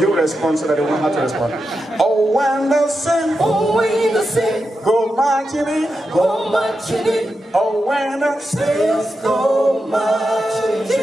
you respond so that they will know how to respond. Oh, when the sin, oh, when the sin, go marching in, go marching in. Oh, when the saints go marching in.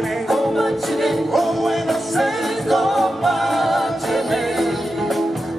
Oh, Oh, when I say go Martini.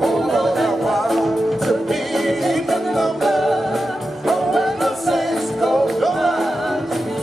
Oh, Lord, I want to be. Oh, when I say go Martini.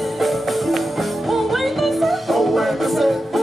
Oh, when oh, when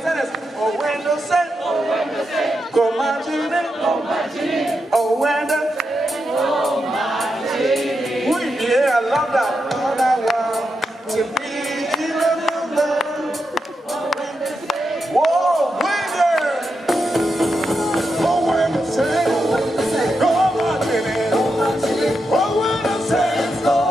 Ceres, Owendo Sen, Oh, my Komajini. We hear I love that.